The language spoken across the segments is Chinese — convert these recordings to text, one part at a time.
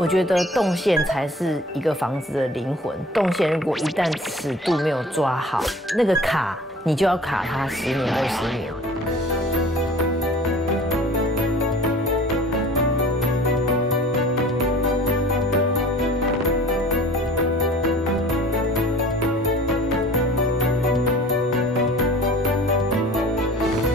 我觉得动线才是一个房子的灵魂。动线如果一旦尺度没有抓好，那个卡你就要卡它十年二十年。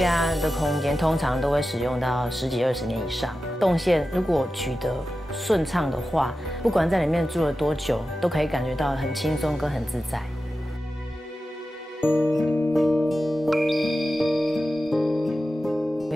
家的空间通常都会使用到十几二十年以上，动线如果取得顺畅的话，不管在里面住了多久，都可以感觉到很轻松跟很自在。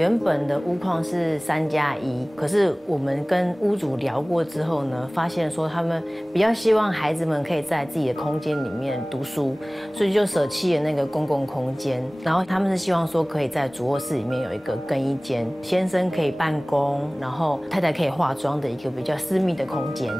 原本的屋况是三加一，可是我们跟屋主聊过之后呢，发现说他们比较希望孩子们可以在自己的空间里面读书，所以就舍弃了那个公共空间。然后他们是希望说可以在主卧室里面有一个更衣间，先生可以办公，然后太太可以化妆的一个比较私密的空间。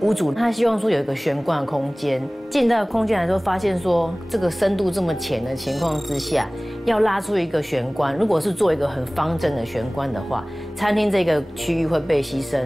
屋主他希望说有一个玄关空间，进到空间来之后，发现说这个深度这么浅的情况之下，要拉出一个玄关，如果是做一个很方正的玄关的话，餐厅这个区域会被牺牲，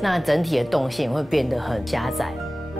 那整体的动线会变得很狭窄。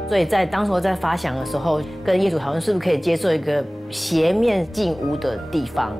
所以在当时在发想的时候，跟业主讨论是不是可以接受一个斜面进屋的地方。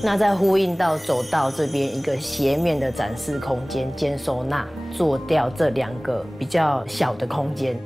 那再呼应到走道这边一个斜面的展示空间兼收纳，做掉这两个比较小的空间。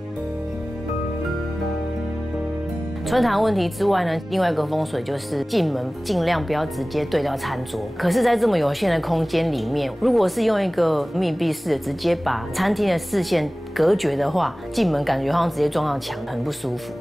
穿堂问题之外呢，另外一个风水就是进门尽量不要直接对到餐桌。可是，在这么有限的空间里面，如果是用一个密闭式的，直接把餐厅的视线隔绝的话，进门感觉好像直接撞到墙，很不舒服。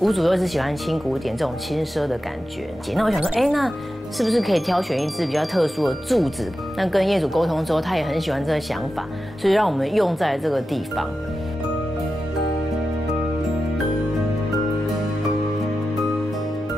屋主又是喜欢轻古典这种轻奢的感觉，那我想说，哎，那是不是可以挑选一支比较特殊的柱子？那跟业主沟通之后，他也很喜欢这个想法，所以让我们用在这个地方。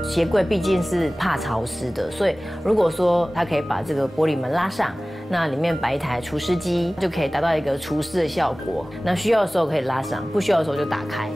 鞋柜毕竟是怕潮湿的，所以如果说他可以把这个玻璃门拉上，那里面摆一台除湿机，就可以达到一个除湿的效果。那需要的时候可以拉上，不需要的时候就打开。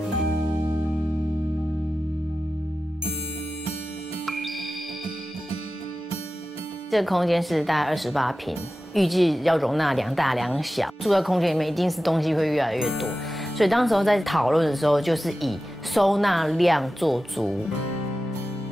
这个空间是大概二十八平，预计要容纳两大两小。住在空间里面，一定是东西会越来越多，所以当时候在讨论的时候，就是以收纳量做足。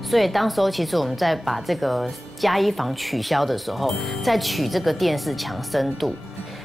所以当时候其实我们在把这个加衣房取消的时候，在取这个电视墙深度，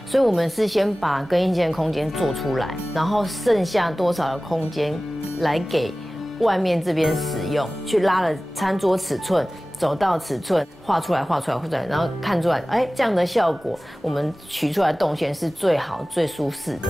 所以我们是先把更衣间空间做出来，然后剩下多少的空间来给外面这边使用，去拉了餐桌尺寸。走到尺寸画出来，画出来，画出来，然后看出来，哎，这样的效果，我们取出来动线是最好、最舒适的。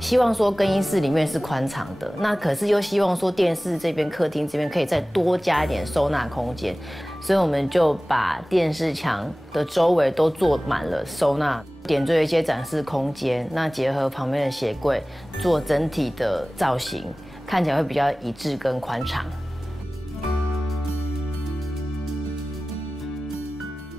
希望说更衣室里面是宽敞的，那可是又希望说电视这边、客厅这边可以再多加一点收纳空间，所以我们就把电视墙的周围都做满了收纳，点缀一些展示空间，那结合旁边的鞋柜做整体的造型。看起来会比较一致跟宽敞。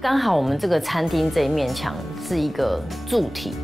刚好我们这个餐厅这一面墙是一个柱体，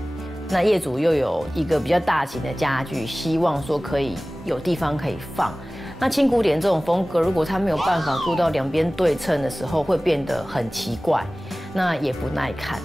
那业主又有一个比较大型的家具，希望说可以有地方可以放。那轻古典这种风格，如果它没有办法做到两边对称的时候，会变得很奇怪，那也不耐看。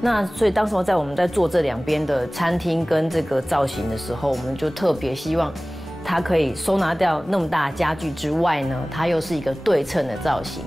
那所以当时在我们在做这两边的餐厅跟这个造型的时候，我们就特别希望。它可以收纳掉那么大家具之外呢，它又是一个对称的造型。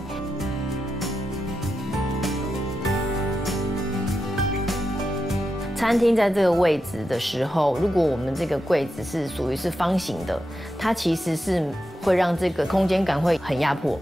餐厅在这个位置的时候，如果我们这个柜子是属于是方形的，它其实是会让这个空间感会很压迫。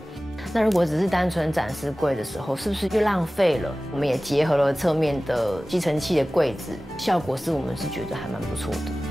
那如果只是单纯展示柜的时候，是不是又浪费了？我们也结合了侧面的吸尘器的柜子，效果是我们是觉得还蛮不错的。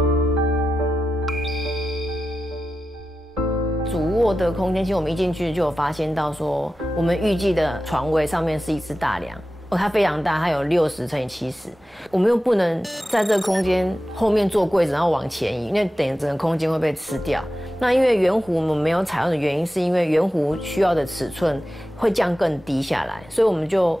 的空间，其实我们一进去就有发现到说，我们预计的床位上面是一只大梁，哦，它非常大，它有六十乘以七十。我们又不能在这个空间后面做柜子，然后往前移，因为等整个空间会被吃掉。那因为圆弧我们没有采用的原因，是因为圆弧需要的尺寸会降更低下来，所以我们就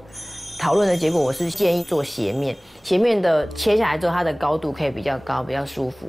讨论的结果，我是建议做斜面，斜面的切下来之后，它的高度可以比较高，比较舒服。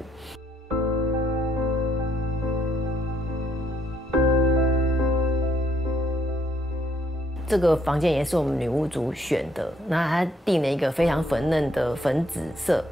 这个房间也是我们女屋主选的，那她定了一个非常粉嫩的粉紫色，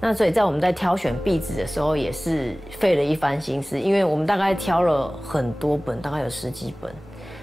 那所以在我们在挑选壁纸的时候也是费了一番心思，因为我们大概挑了很多本，大概有十几本，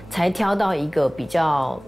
才挑到一个比较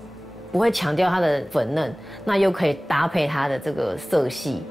不会强调它的粉嫩，那又可以搭配它的这个色系。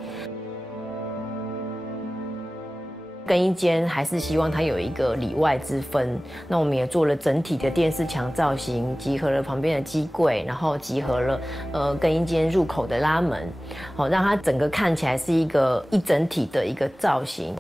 更衣间还是希望它有一个里外之分。那我们也做了整体的电视墙造型，集合了旁边的机柜，然后集合了呃更衣间入口的拉门，好让它整个看起来是一个一整体的一个造型。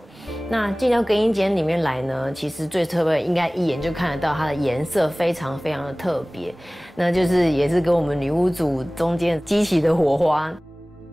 那进到更衣间里面来呢，其实最特别应该一眼就看得到它的颜色非常非常的特别，那就是也是跟我们女巫组中间激起的火花。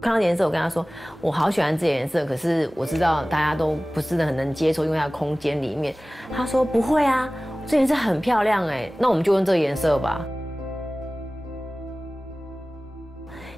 看到颜色，我跟他说，我好喜欢这颜色，可是我知道大家都不是很能接受，因为它空间里面。他说不会啊，这颜色很漂亮哎，那我们就用这个颜色吧。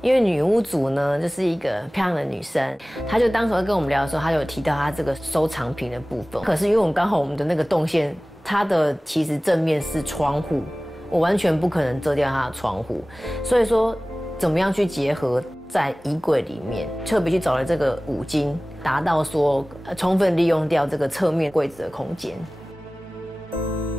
因为女巫组呢，就是一个漂亮的女生，她就当时跟我们聊的时候，她有提到她这个收藏品的部分。可是因为我们刚好我们的那个动线，它的其实正面是窗户，我完全不可能遮掉它的窗户，所以说怎么样去结合？在衣柜里面，特别去找了这个五金，达到说充分利用掉这个侧面柜子的空间。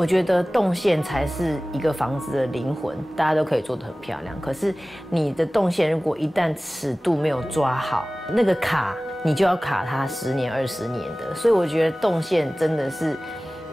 我觉得动线才是一个房子的灵魂，大家都可以做得很漂亮。可是你的动线如果一旦尺度没有抓好，那个卡你就要卡它十年二十年的。所以我觉得动线真的是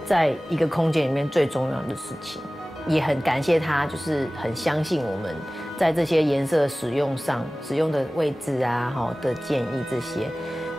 在一个空间里面最重要的事情。也很感谢他，就是很相信我们在这些颜色使用上使用的位置啊，好的建议这些。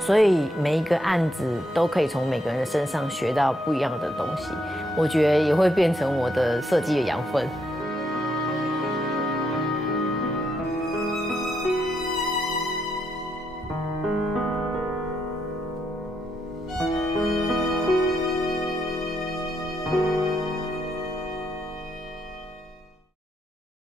所以每一个案子都可以从每个人的身上学到不一样的东西，我觉得也会变成我的设计的养分。